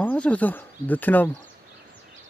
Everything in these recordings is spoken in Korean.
아, 저도 느티나무,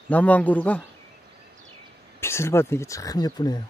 나무 한 그루가 빛을 받는 게 참 예쁘네요.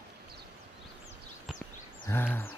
아.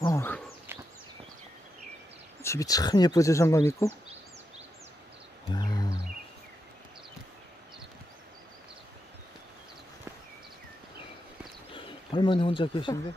어. 집이 참 예쁘죠, 정감 있고? 할머니 혼자 계신데?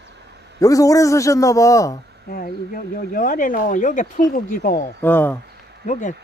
여기서 오래 사셨나봐. 예, 요, 요, 요 아래는 요게 풍국이고, 어. 요게,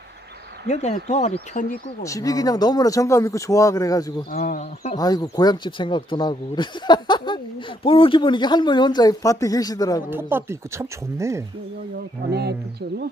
요게는 도아리 천지구고. 집이 그냥 너무나 정감 있고 좋아, 그래가지고. 어. 아이고, 고향집 생각도 나고. 그래서. 보기 보니까 할머니 혼자 밭에 계시더라고. 텃밭도 있고 참 좋네. 요, 요, 요, 전에, 음. 그치. 뭐,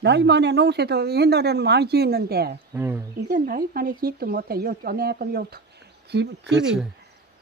나이 만에 농사도 옛날에는 많이 지었는데, 응. 이제 나이 만에 짓도 못해. 요, 전에, 그럼 요, 집, 집이 그렇지.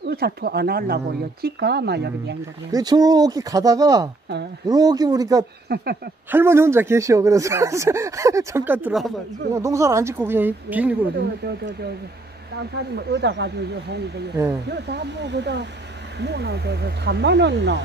의사투 안 하려고, 음. 요, 집 가마, 여기 음. 양들이. 그 저렇게 가다가, 어. 이렇게 보니까 할머니 혼자 계셔. 그래서 잠깐 들어와봐. 그냥 농사를 안 짓고 그냥 비행기로. 저, 저, 저, 저, 저, 땅살이 뭐, 얻어 가지고, 요, 하는데, 요, 예. 요, 다 뭐, 그다, 뭐나, 저, 저, 3만 원 나.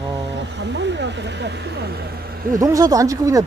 어. 3만 원이라서 그러니까 친구한테, 이거 농사도 안 짓고 그냥,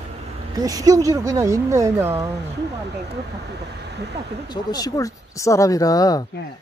그냥 휴경지로 그냥 있네, 그냥. 친구한테 못 바꾸고. 저도 시골 사람이라 예.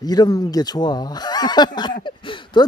이런 게 좋아. 또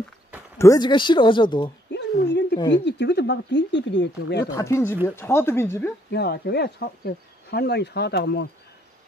돼지가 싫어, 저도. 이건 뭐 이런데 예. 빈집, 저것도 막 빈집이래, 저 이거 왜도. 다 빈집이야? 저것도 빈집이야? 야, 저 왜, 사, 저, 할머니 사다가 뭐,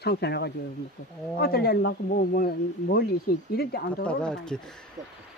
창피해가지고, 뭐, 어. 아들내는 막, 뭐, 뭐, 멀리, 있- 이럴 때 안 돌아가. 이렇게.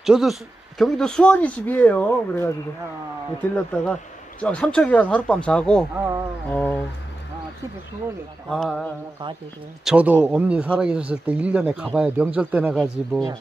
저도 수- 경기도 수원이 집이에요. 그래가지고. 야, 들렀다가 저 삼척에 가서 하룻밤 자고 아, 어 아, 집에 가서. 아, 아. 뭐 가지고. 저도 엄니 살아계셨을 때 1년에 가봐야 명절 때나 가지 뭐 야,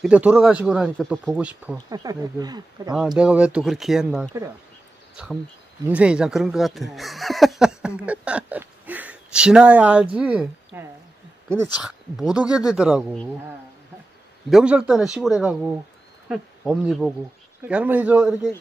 그때 돌아가시고 나니까 또 보고 싶어 네, 그, 그래. 아 내가 왜 또 그렇게 했나 그래. 참 인생이 참 그런 것 같아 네. 지나야 알지 네. 근데 참못 오게 되더라고 아, 명절 때는 시골에 가고 엄니 보고 할머니 저 이렇게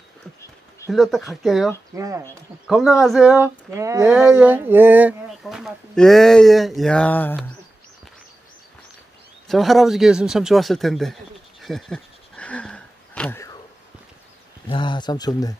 들렸다 갈게요 예. 건강하세요 예. 예 예 예 예. 예, 고맙습니다. 예, 예, 야. 참 할아버지 계셨으면 참 좋았을 텐데. 아이고. 야, 참 좋네.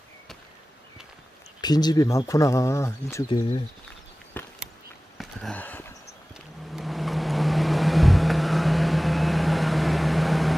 빈집이 많구나, 이쪽에. 아.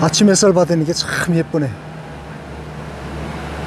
아침 햇살 받으는 게 참 예쁘네.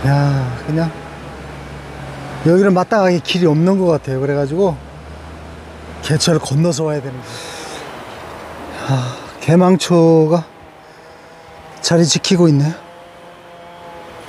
야, 그냥. 여기는 마땅하게 길이 없는 것 같아요. 그래가지고, 개천을 건너서 와야 되는 거야. 아, 개망초가 자리 지키고 있네요.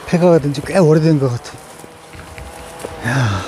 폐가가 된 지 꽤 오래된 것 같아. 야.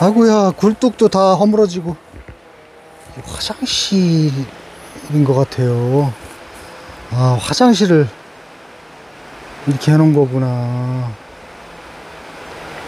아구야, 굴뚝도 다 허물어지고. 화장실인 것 같아요. 아, 화장실을 이렇게 해놓은 거구나.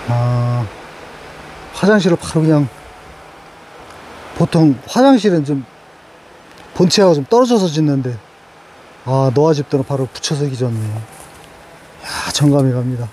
아. 화장실을 바로 그냥 보통 화장실은 좀 본체가 좀 떨어져서 짓는데 아 노아 집들은 바로 붙여서 기졌네 야 정감이 갑니다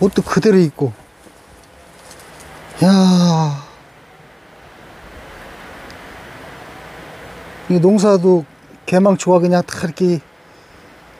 옷도 그대로 입고 야이 농사도 개망초가 그냥 다 이렇게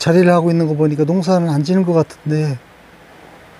자리를 하고 있는 거 보니까 농사는 안 지는 것 같은데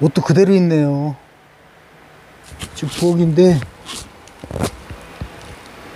옷도 그대로 있네요. 지금 부엌인데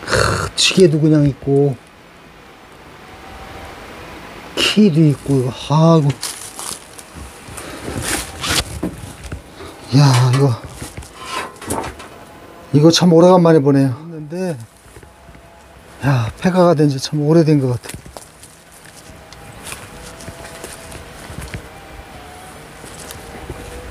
크, 지게도 그냥 있고 키도 있고 아이고. 야 이거. 이거 참 오래간만에 보네요. 있는데 야 폐가가 된 지 참 오래된 것 같아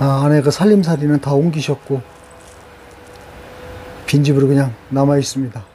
아, 안에 그 살림살이는 다 옮기셨고 빈집으로 그냥 남아 있습니다.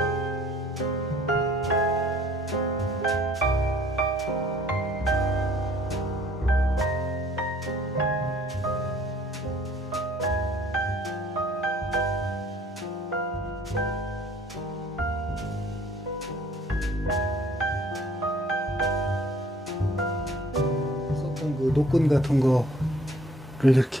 노끈 같은 거를 이렇게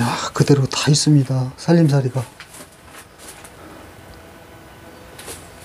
야 그대로 다 있습니다. 살림살이가.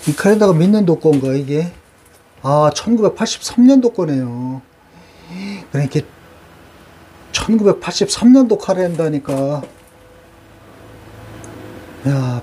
이 카레다가 몇 년도 건가 이게? 아 1983년도 거네요. 그러니까 1983년도 카레인다니까. 야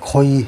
거의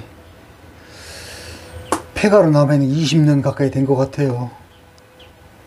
폐가로 나면 20년 가까이 된 것 같아요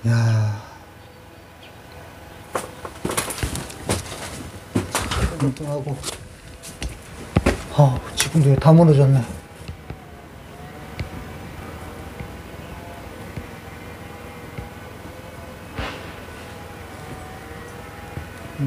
야. 하고. 아 지금도 다 무너졌네.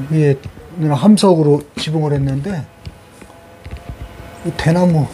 위에 함석으로 지붕을 했는데 이 대나무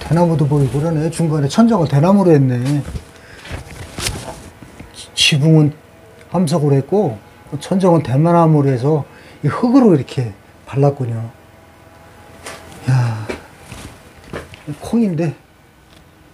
대나무도 보이고 그러네. 중간에 천장을 대나무로 했네 지- 지붕은 함석으로 했고 천장은 대나무로 해서 이 흙으로 이렇게 발랐군요. 야 콩인데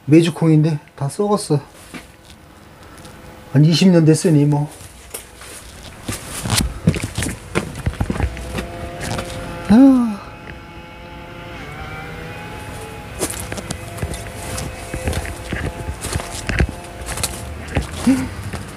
메주 콩인데 다 썩었어. 한 20년 됐으니 뭐. 아.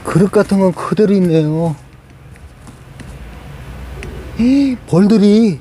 그릇 같은 건 그대로 있네요. 이 벌들이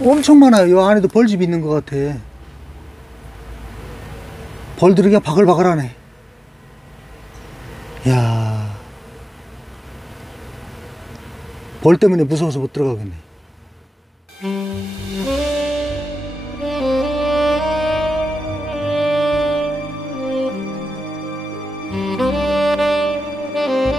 엄청 많아요. 이 안에도 벌집 있는 것 같아. 벌들이 그냥 바글바글하네. 야. 벌 때문에 무서워서 못 들어가겠네.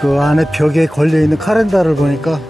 그 안에 벽에 걸려 있는 카렌다를 보니까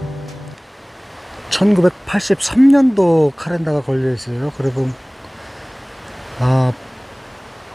1983년도 카렌다가 걸려 있어요. 그리고 아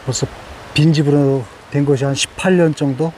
벌써 빈집으로 된 것이 한 18년 정도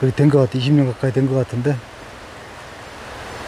그렇게 된 것 같아. 20년 가까이 된 것 같은데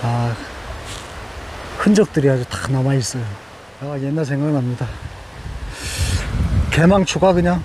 아 흔적들이 아주 다 남아 있어요. 아 옛날 생각납니다. 개망초가 그냥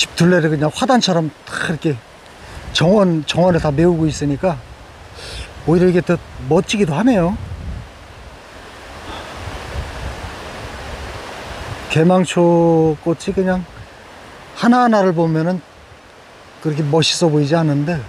집 둘레를 그냥 화단처럼 다 이렇게 정원 정원에 다 메우고 있으니까 오히려 이게 더 멋지기도 하네요. 개망초 꽃이 그냥 하나하나를 보면은 그렇게 멋있어 보이지 않는데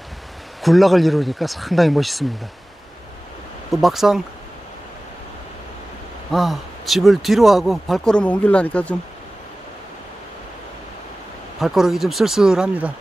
군락을 이루니까 상당히 멋있습니다. 또 막상 아 집을 뒤로 하고 발걸음을 옮기려니까 좀 발걸음이 좀 쓸쓸합니다.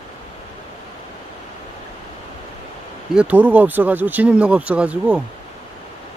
이게 도로가 없어가지고 진입로가 없어가지고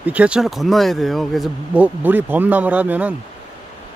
이 개천을 건너야 돼요. 그래서 뭐, 물이 범람을 하면은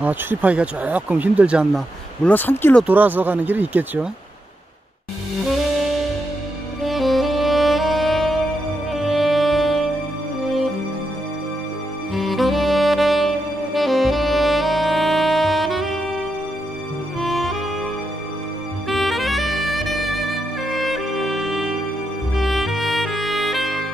아, 출입하기가 조금 힘들지 않나. 물론 산길로 돌아서 가는 길은 있겠죠.